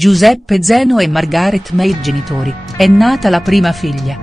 Giuseppe Zeno e Margaret Mead genitori, è nata la prima figlia.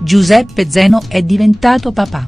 Giuseppe Zeno è diventato papà.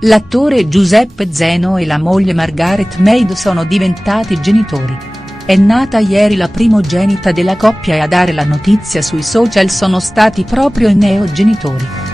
L'attore Giuseppe Zeno e la moglie Margaret Mead sono diventati genitori. È nata ieri la primogenita della coppia e a dare la notizia sui social sono stati proprio i neogenitori.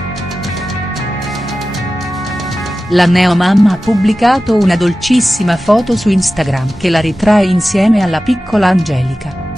La neomamma ha pubblicato una dolcissima foto su Instagram che la ritrae insieme alla piccola Angelica.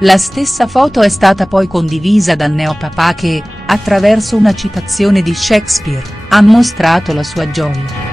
La stessa foto è stata poi condivisa dal neopapà che, attraverso una citazione di Shakespeare, ha mostrato la sua gioia.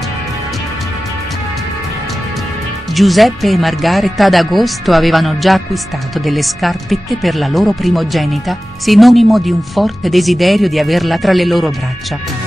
Giuseppe e Margareta ad agosto avevano già acquistato delle scarpette per la loro primogenita, sinonimo di un forte desiderio di averla tra le loro braccia.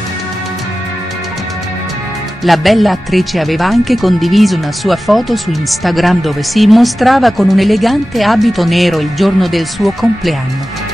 La bella attrice aveva anche condiviso una sua foto su Instagram dove si mostrava con un elegante abito nero il giorno del suo compleanno.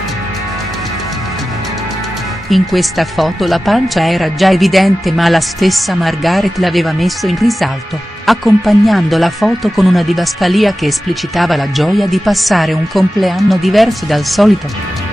In questa foto la pancia era già evidente ma la stessa Margaret l'aveva messo in risalto, accompagnando la foto con una didascalia che esplicitava la gioia di passare un compleanno diverso dal solito.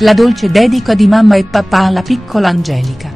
La dolce dedica di mamma e papà alla piccola Angelica.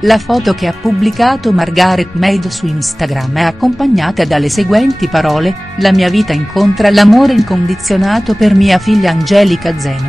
La foto che ha pubblicato Margaret Mead su Instagram è accompagnata dalle seguenti parole, La mia vita incontra l'amore incondizionato per mia figlia Angelica Zeno.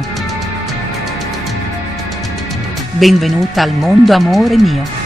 Benvenuta al mondo amore mio.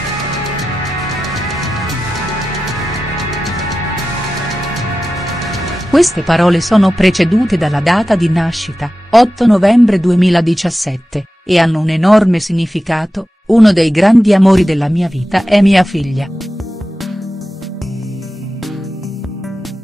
Queste parole sono precedute dalla data di nascita, 8 novembre 2017, e hanno un enorme significato, uno dei grandi amori della mia vita è mia figlia.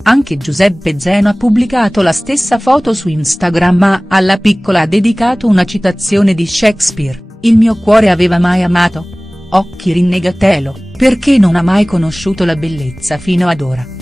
Anche Giuseppe Zeno ha pubblicato la stessa foto su Instagram ma alla piccola ha dedicato una citazione di Shakespeare, il mio cuore aveva mai amato? Occhi rinnegatelo, perché non ha mai conosciuto la bellezza fino ad ora.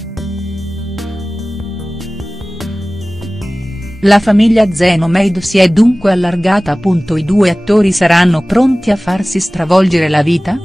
La famiglia Zeno Maid si è dunque allargata. I due attori saranno pronti a farsi stravolgere la vita?.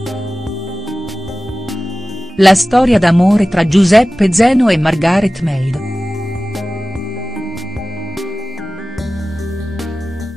La storia d'amore tra Giuseppe Zeno e Margaret Mead.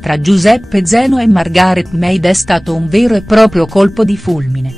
Tra Giuseppe Zeno e Margaret Mead è stato un vero e proprio colpo di fulmine.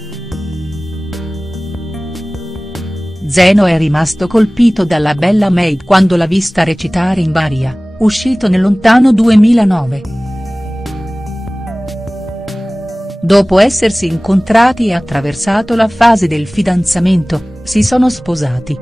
Zeno è rimasto colpito dalla bella Maid quando l'ha vista recitare in Baria uscito nel lontano 2009. Dopo essersi incontrati e attraversato la fase del fidanzamento, si sono sposati.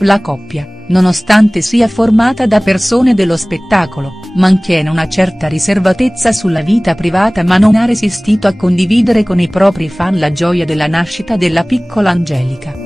La coppia, nonostante sia formata da persone dello spettacolo, mantiene una certa riservatezza sulla vita privata ma non ha resistito a condividere con i propri fan la gioia della nascita della piccola Angelica.